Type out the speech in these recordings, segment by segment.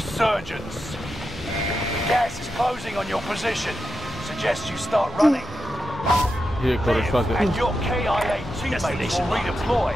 resurgence. Gas is closing on your position. Suggest you start running. Here, Cody, fuck it. And your KIA teammates will redeploy.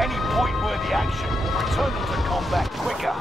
Any point-worthy action will return them to combat quicker.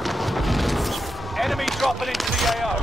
Enemy dropping into the AO.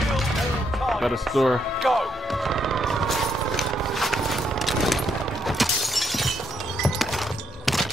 Kill all targets. By the store. Go.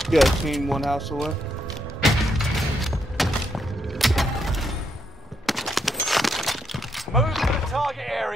Yeah, team one house away.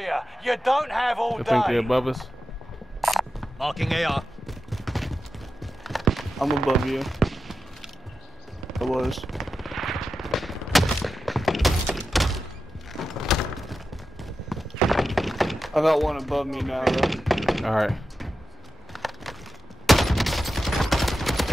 Area. You don't have all I day. think they're above us. Marking AR. I'm above you. I was. I got one above me now, though. All right.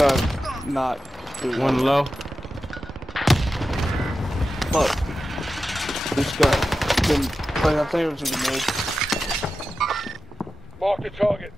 Uh, not. doing One it. low. Fuck. This guy. Been, I think it was a grenade. Mark the target.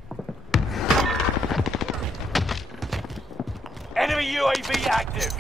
Enemy UAV active.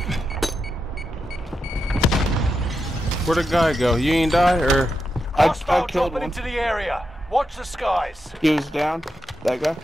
Where'd the guy go? You ain't die or? I, Hostile I killed dropping one. into the area. Watch the skies. He was down. That guy.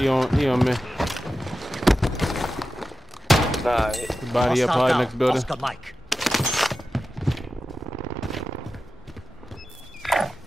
He on. He on me. Nah. The body up high down. next building. Oscar Mike.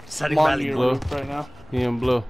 Setting I'm rally your Blue. roof right now. He in blue.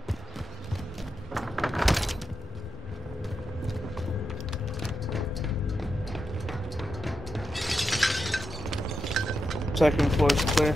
Second floor is clear.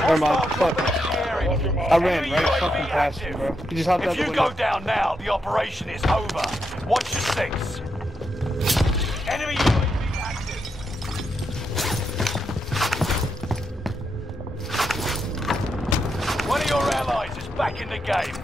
Never mind. Hostile Fuck. I ran right fucking past you, bro. You just hopped out If the you window. go down now, the operation is over. Watch your six. Enemy UAV active. One of your allies is back in the game.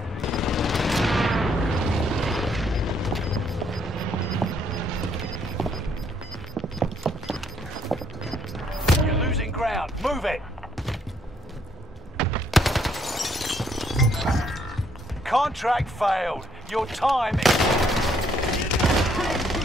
Contract failed. Your time is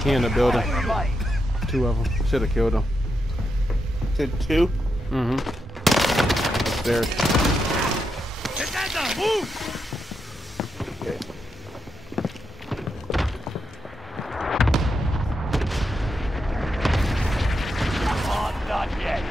He in the building. Two of them. Should have killed him. Did two? Mm-hmm. Upstairs. Okay. Aren't done yet.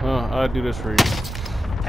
Uh, I'll do this for you.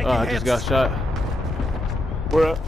Uh, I just got shot. We're up.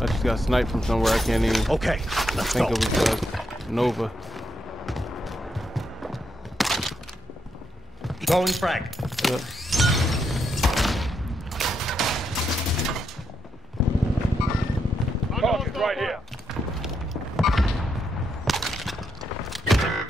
I just got sniped from somewhere. I can't even Okay, let's think go. it was uh, Nova. Throwing frag. Yep. Target right here.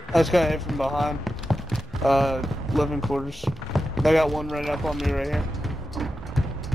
I just got hit from behind. Uh, living quarters. I got one right up on me right here.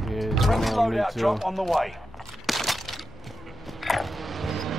Yeah, Friendly one me loadout too. drop on the way.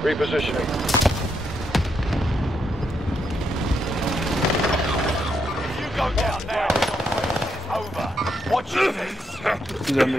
Repositioning. If you go down now, it's over. Watch your six. He's on me.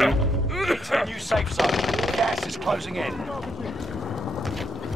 It's a new safe zone. Gas is closing in.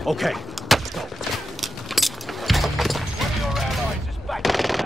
Okay, One of your allies is back in the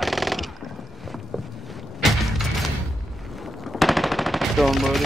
game. Drone.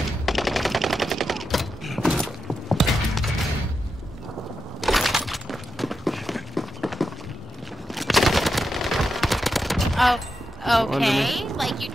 Oh, okay. Like you.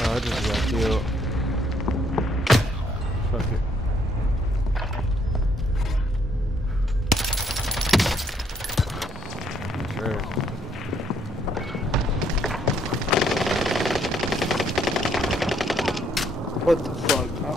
Oh, I just got killed. Fuck it. Trash. What the fuck, bro?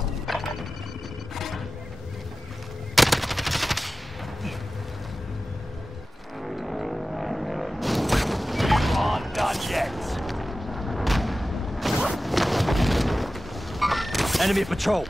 Enemy patrol.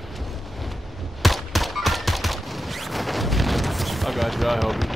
I got you. I help you.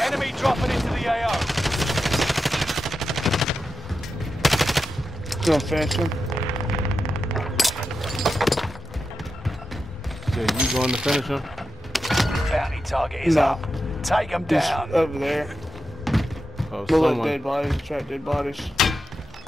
Enemy dropping into the AO. Gonna finish him. So you going to finish him? Bounty target is No. up. Take them He's down. over there. Oh, We'll someone. dead bodies attract dead bodies.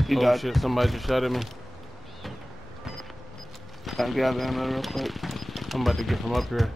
He Oh died. shit! Somebody just shot at me. I'll grab ammo real quick. I'm about to get from up here.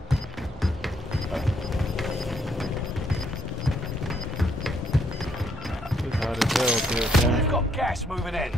It's hot as hell up here, man. We've got gas moving in.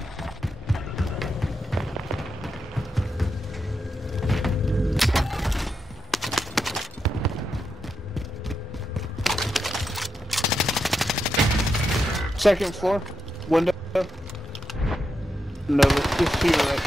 Second floor. Window. No, just to your right.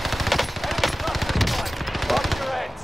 Enemy cluster strike. Watch your heads.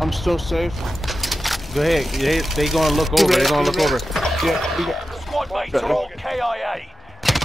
I'm still safe. Go ahead. They, they gonna look over. They gonna look over. Yeah. Squad mates are all KIA. They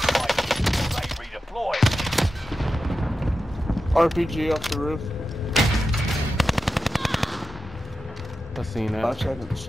redeploy. RPG off the roof. I seen Five seconds.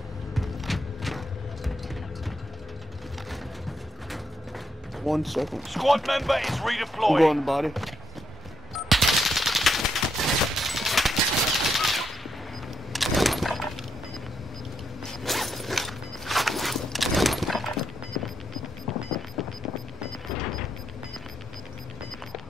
One second. Squad member is I'm going redeploying. to body.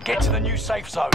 Get to the new safe zone.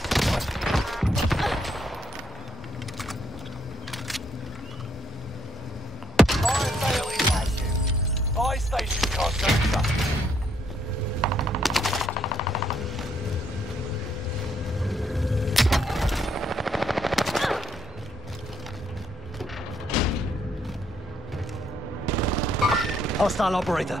Hostile operator.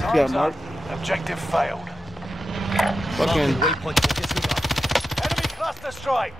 Time's Mark. up. Objective failed. Fucking. Waypoint will disregard. Enemy cluster strike.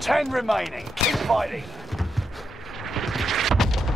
Ten remaining. Keep fighting.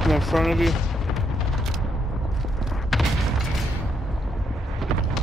I'm in front of you.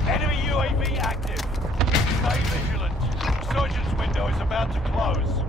Enemy UAV active. Stay vigilant. Resurgence window is about to close.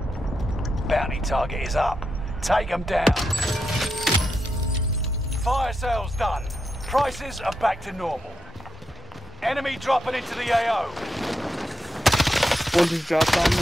Bounty target is up. Take them down. Fire sales done. Prices are back to normal. Enemy dropping into the AO. One just dropped on me.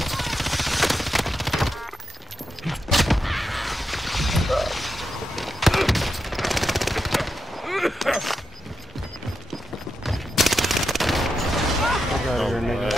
Fuck out of here, nigga.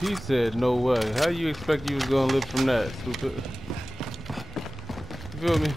He said, no way. How you expect you was gonna live from that, stupid? You feel me?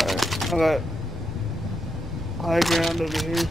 Alright. I got high ground over here.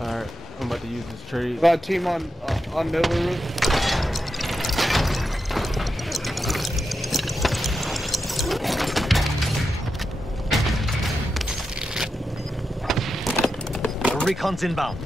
Alright, I'm about to use this tree. Got a team on uh, on Nova roof. Recon's inbound.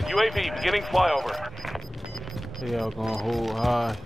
UAV beginning flyover. They all gonna hold high.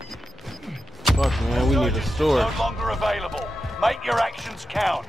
Fuck, man, we need a store. No longer available. Make your actions count.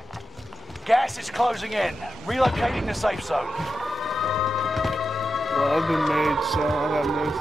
Gas is closing in. Relocating the safe zone. Well, I've been made, so I gotta move.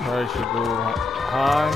Probably should go high.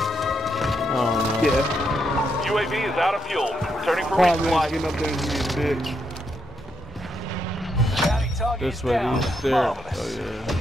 I don't. Yeah. UAV is out of fuel. Returning for Problem is getting up there is gonna be a bitch. Bounty target This way, down. these there. Marvelous. Oh yeah.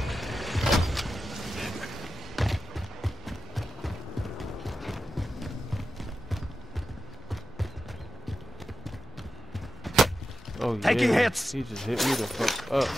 Oh, Taking yeah. hits. He just hit me the fuck up.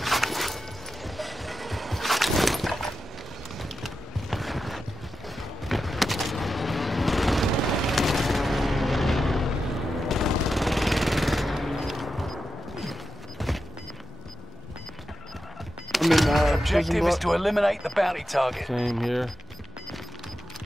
I'm in, uh, Objective is to eliminate the bounty target. Same here.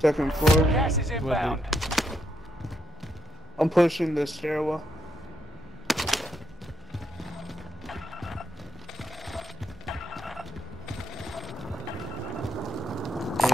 Second floor. Gas is inbound. I'm pushing the stairwell.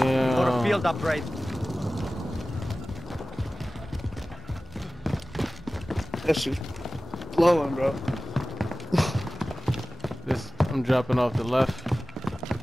Got a field upgrade. That's just blowing, bro. This I'm dropping off the left,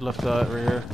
left side right here.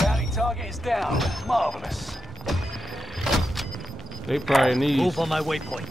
Bounty target is down. Marvelous. They probably need. Move on my waypoint.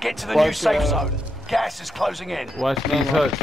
Get to the new safe uh, zone. Gas is closing in. Watch these huts.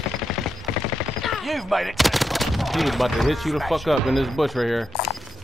You've made it to. He was about to hit you the fuck up in this bush right here.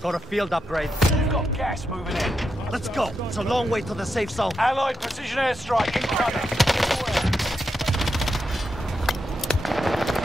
Got a field upgrade. You've got gas moving in. Let's go. It's a long way to the safe zone. Allied precision airstrike incoming.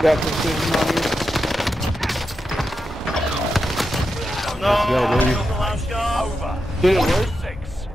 Got precision on you. Yo, baby. Did it work?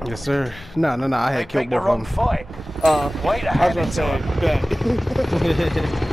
Yes, sir. No, no, no. I They had killed picked the both of them. fight. Uh, Wait to I was hand gonna say, bet.